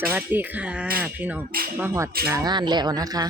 สวัสดีค่ะ พี่น้องมาหอดหนางานแล้วนะคะ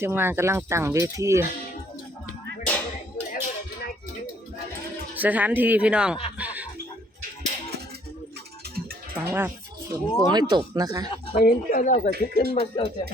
ทีมงานกำลังตั้งเวทีสถานที่พี่น้องฟังว่าฝนคงไม่ตกนะคะไปเห็นเจ้าเล่าก็ทึกขึ้นมาเจ้าจะ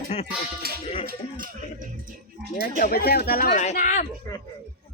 เนี่ยเจ้าไปแซวตะเล่าหลาย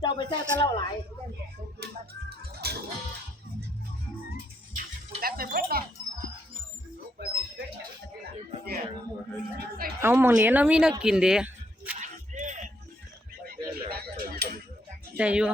เจ้าไปแซวตะเล่าหลายเอ เอามองนี้เนามีน่ากินเด้แต่อยู่ว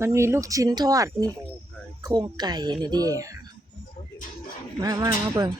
มันมีลูกชิ้นทอดมีโครงไก่นี่ดิมามามาเบิ่ง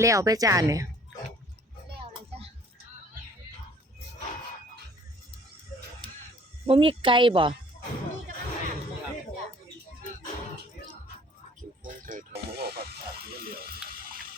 แล้วไปจานเนี่ยบ่มีไก่บ่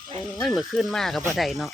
โอ้ยเหมือนขึ้นมากกับบ่ได้เนาะ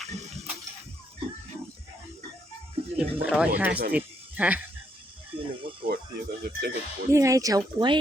กินร้อยห้าสิบฮะที่หนึ่งก็โกรธที่แต่จะจะเป็นโกรธนี่ไงเฉาก้วย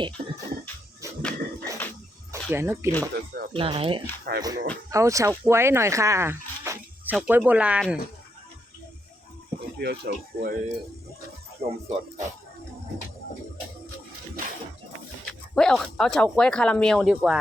เขียนต้องกินจะแซ่บหลาย ขายบ้านเนาะเอาเฉาก้วยหน่อยค่ะเฉาก้วยโบราณท่องเที่ยวเฉาก๊วยนมสดครับเฮ้ยเอาเอาเฉาก้วยคาราเมลดีกว่า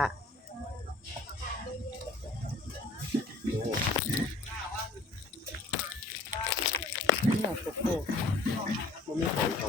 มันมีของเขา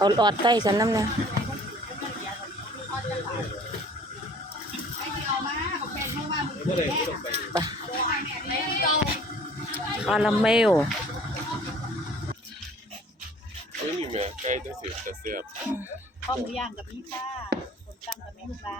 เอาหลอดใต้ฉันน้ำนะไปคาราเมลไม่มีแม่ใกล้จะเสียจะแซ่บข้าวหมูย่างกับนี่ค่ะคนตั้งกับไม่ลูกลา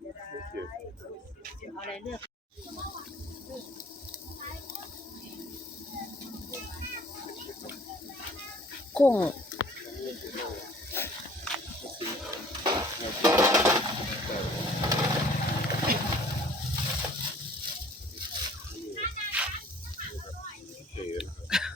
ไม่เกี่ยวเอาอะไรเลือกกุ้ง โอเคนะครับ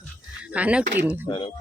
หา แนวกินใช่แล้ว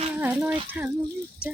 ว่าลอยทั้งใจ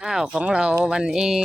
ข้าวของเราวันนี้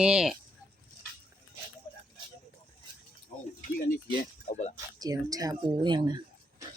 ยี่กันนี่เสียเอาบ่ละเจียวชาบูอย่างนะ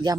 ยำ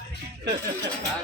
ทั้ง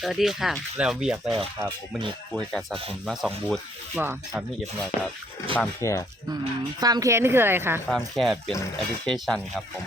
สวัสดีค่ะแล้วเวียกแล้วครับ ผมมันนี่ผู้ให้การสนับสนุนมาสองบูธบอกครับมีเอฟนอยครับฟาร์มแคร์อืมฟาร์มแคร์นี่คืออะไรคะ ฟาร์มแคร์เป็นแอปพลิเคชันครับผม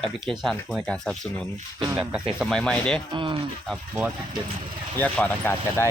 แอปพลิเคชันผู้ให้การสนับสนุนเป็นแบบเกษตรสมัยใหม่เด้อืม ครับเพราะว่าสิเป็นพยากรณ์อากาศก็ได้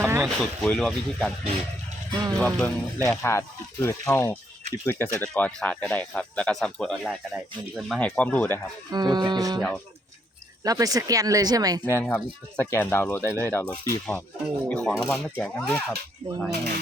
คำนวณสูตรปุ๋ยหรือว่าวิธีการปลูก หรือว่าเบิ่งแร่ธาตุที่พืชเฮา ที่พืชเกษตรกรขาดก็ได้ครับ แล้วก็ซัพพอร์ตออนไลน์ก็ได้มีเพิ่นมาให้ความรู้นะครับอืม เพื่อเป็นเที่ยวเราไปสแกนเลยใช่ไหมแม่นครับ สแกนดาวน์โหลดได้เลยดาวน์โหลดฟรีพร้อมโอ้มีของรางวัลมาแจกกันด้วยครับอืม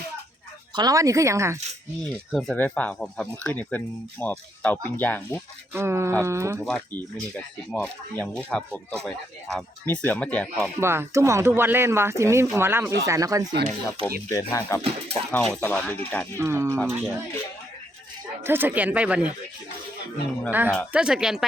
ของรางวัลนี่คืออย่างค่ะนี่เพิ่มใส่ไฟฟ้าผมครับเมื่อคืนนี่เพิ่นมอบเตาปิ้งย่างบุ๊อืครับผมมเพราะว่าปีมื้อนี้ก็สิมอบอิหยังบุ๊ครับผมต้องไปถามมีเสือมาแจกพร้อม บ่ทุกหมองทุกวันเล่นบ่ที่มีหมอลำอีสานนครศรี แม่นครับผมเดินทางกับพวกเฮาตลอดฤดูกาลนี้ครับอืมครับแก เธอสแกนไปบ่เนี่ยอืมแล้วอะก็เธอสแกนไป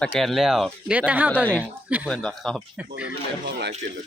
สแกนแล้วเดี๋ยวแต่เฮาตัวนี้เพิ่นดอกครับเพราะมันไม่ได้ห้องหลายเสร็จเลย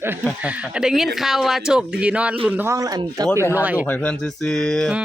ได้ยินข่าวว่าโชคดีเนอนรุ่นท้องอันตะโอ้ยเปีไปยร้ถ่าอยยรูปให้เพิ่นซื่ออื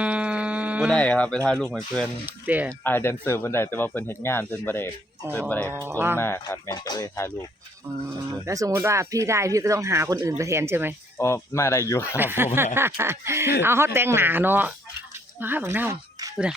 มๆบ่ได้ครับ ไปถ่ายรูปให้เพิ่นเดี๋ยวอายแดนเซอร์เพิ่นได้แต่ว่าเพิ่นเฮ็ดงานเพิ่นบ่ได้อ๋อเพิ่นบ่ได้ลงมาครับแม่นก็เลยถ่ายรูปอืมแล้วสมมุติว่าพี่ได้พี่ก็ต้องหาคนอื่นไปแทนใช่ไหม อ๋อมาได้อยู่ครับผม เอาเขาแต่งหนาเนาะมาให้บังเน่า ดูนะ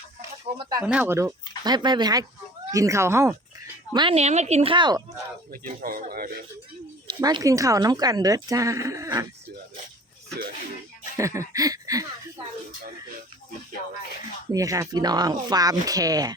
บังเน่าก็ดูไปไปไปหากินข้าวเฮามาแหนมมากินข้าวไม่กินของอะไรเด้อมากินข้าวน้ำกันเด้อจ้าเสือเลยเสือหิวตอนเจอสีเขียวนี่ค่ะพี่น้องฟาร์มแคร์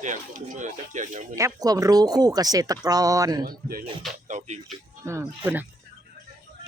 เจียงทุกมือจะเกี่ยงยังมือแอปความรู้คู่เกษตรกรเจียงยังเตาปิงตึกอืมคุณน่ะ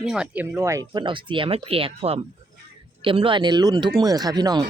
นี่หอดเอ็มร้อยเพิ่นเอาเสียมาแจกพร้อมเอ็มร้อยในรุ่นทุกมือค่ะพี่น้อง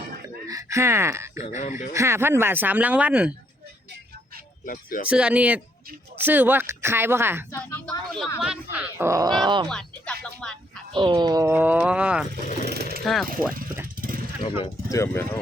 ห้าเสืองามเด้อห้าพันบาทสามรางวัลรับเสือเสื้อนี่ซื้อว่าขายบ่ค่ะ ตอนนี้ต้องรางวัลค่ะอ๋อ ห้าขวดได้จับรางวัลค่ะโอ้ห้าขวด เอาไหมเจิมไหมเอ้า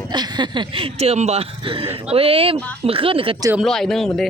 เจิมบ่เจิมไหมเว้ยมื้อคืนนี่ก็เจิมร้อยหนึงหมดเด้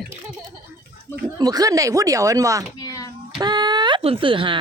มื้อคืนได้ผู้เดียวเห็นบ่แม่นป๊าดเพิ่นซื้อหา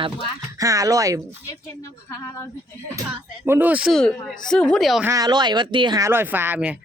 ห้าร้อยเย้เพนนะคะเราค่ะแสนมึงดูซื้อซื้อผู้เดียวห้าร้อยวัดดีห้าร้อยฟาร์มเนี่ย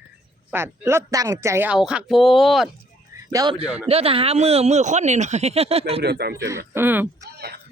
ปัดเราตั้งใจเอาคักโพดเดี๋ยวเดี๋ยวถ้าหามือมือคนหน่อยได้ผู้เดียวสามเซนอะๆอืม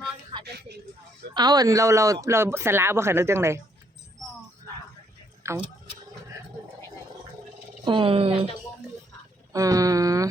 มองค่ะจะเสียเอาอันเราเราเราสลาบ่ค่ะเราจังไดเอาอืมอืม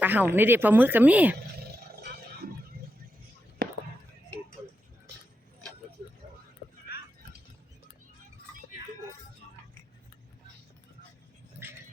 ปลาเฮานี่เด็ปลาหมึกก็มี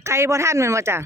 ไก่บ่ทันแม่นบ่จ้ะ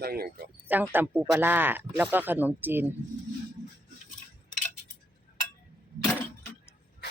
สร้างอย่างก่อนจังตำปูปลาร้าแล้วก็ขนมจีน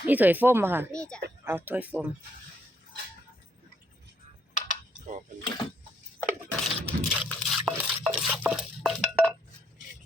มีถ้วยโฟมบ่ค่ะ นี่จ้ะเอาถ้วยโฟม ขอพันข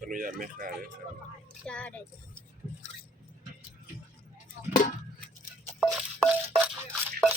ออนุญาตไม่ขายเลยครับจ้าได้จ้ะ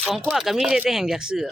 ของขั้วก็มีได้แต่แห่งอยากซื้อ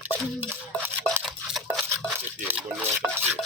เสียงบนนัวเป็นเสียง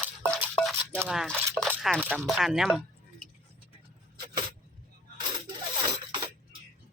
จะว่าข้านตำข้านยำ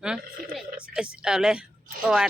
อืมสิบเหล็กเอาเอาเลยเพราะว่า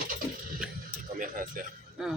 เอาไม่หาเสียอืม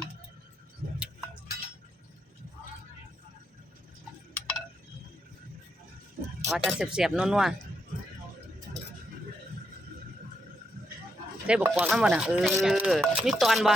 ว่าจะเสียบๆนัวๆได้บอกกวางน้ำบ่น่ะเออมีตอนบ่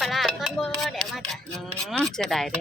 ปลาร้าก้อนเบอร์เดี๋ยวมาจ้ะอืมเสียดายเด้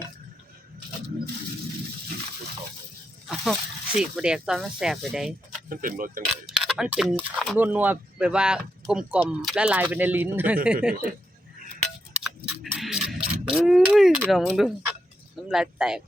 เอาสีกระเดียกตอนมันแสบไปได้มันเป็นรถจังไงมันเป็นนัวนัวๆแบบว่ากลมๆละลายไปในลิ้นอุ้ยลองมึงดูน้ำลายแตก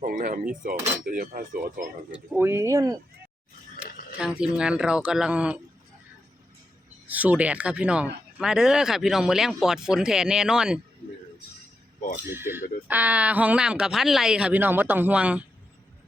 ของ น้ำมีสองอันจะยาผ้าโสสองอันเลยอุ้ยมันทางทีมงานเรากำลังสู้แดดค่ะพี่น้อง มาเด้อค่ะพี่น้องมือแรงปลอดฝนแท้แน่นอนปอดมันเต็มไปด้วยอ่าห้องน้ำกับพันไรค่ะพี่น้องบ่ต้องห่วง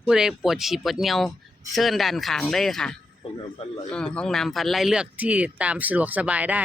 ผู้ใดปวดฉี่ปวดเงียวเชิญด้านข้างได้ค่ะของน้ำพันไหลอืมห้องน้ำพันไรเลือกที่ตามสะดวกสบายได้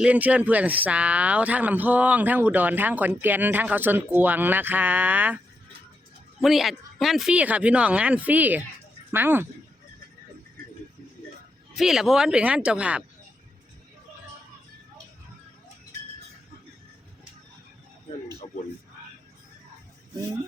เลื่อนเชิญเพื่อนสาวทั้งน้ำพอง ทั้งอุดรทั้งขอนแก่นทั้งเขาชนกวงนะคะ มื้อนี้อัดงานฟรีค่ะ พี่น้องงานฟรีมั้งฟรีแหละเพราะว่ามันเป็นงานเจ้าภาพนั่นเอาบนอืม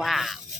ว้าว